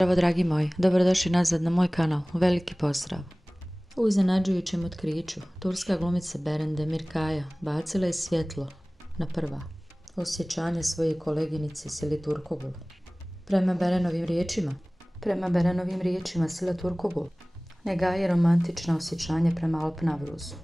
Zdravo dragi moji, dobrodošli nazad na moj kanal, veliki pozdrav. U iznenađujućem otkriću, turska glumica Beren Demirkaja bacila je svjetlo na prva osjećanje svoje koleginice Sili Turkogul. Prema Berenovim riječima, prema Berenovim riječima Sila Turkogul ne gaje romantična osjećanje prema Alpnavruzu.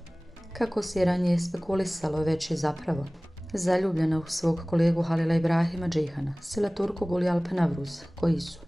Kako se ranije spekulisalo, već je zapravo zaljubljena u svog kolegu Halila Ibrahima Džihana, Sila Turkogul i Alpnavruz, koji su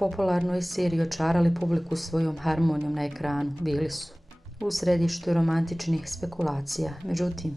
popularnoj seriji očarali publiku svojom harmonijom na ekranu, bili su u središtu romantičnih spekulacija. Međutim,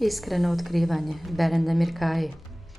iskreno otkrivanje Berenda Mirkaje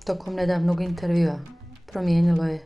tokom nedavnog intervjua promijenilo je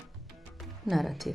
narativ.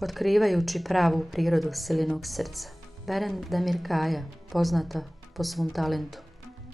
Otkrivajući pravu prirodu silinog srca, Beren Demirkaja, poznata po svom talentu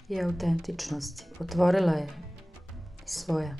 i autentičnosti, otvorila je svoja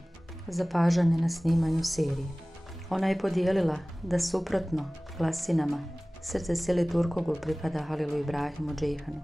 zapažanje na snimanju serije. Ona je podijelila da suprotno glasinama srce Sili Turkogul pripada Halilu Ibrahimu Džihanu.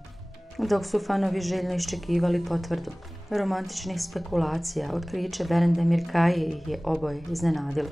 Dok su fanovi željno iščekivali potvrdu romantičnih spekulacija, otkriće Berende Mirkaje ih je oboje iznenadilo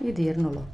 i dirnulo.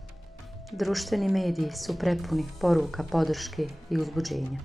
Društveni mediji su prepuni poruka, podrške i uzbuđenja.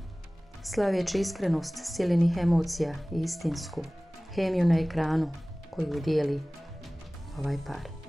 Slavjeći iskrenost silinih emocija i istinsku hemiju na ekranu koju dijeli ovaj par.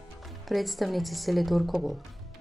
Predstavnici Sili Turkogul,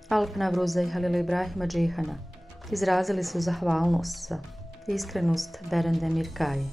Alp Navruza i Halila Ibrahima Džihana izrazili su zahvalnost za iskrenost Berende Mirkaje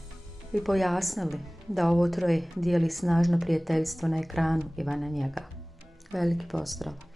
i pojasnili da ovo troje dijeli snažno prijateljstvo na ekranu i van njega. Veliki pozdrav!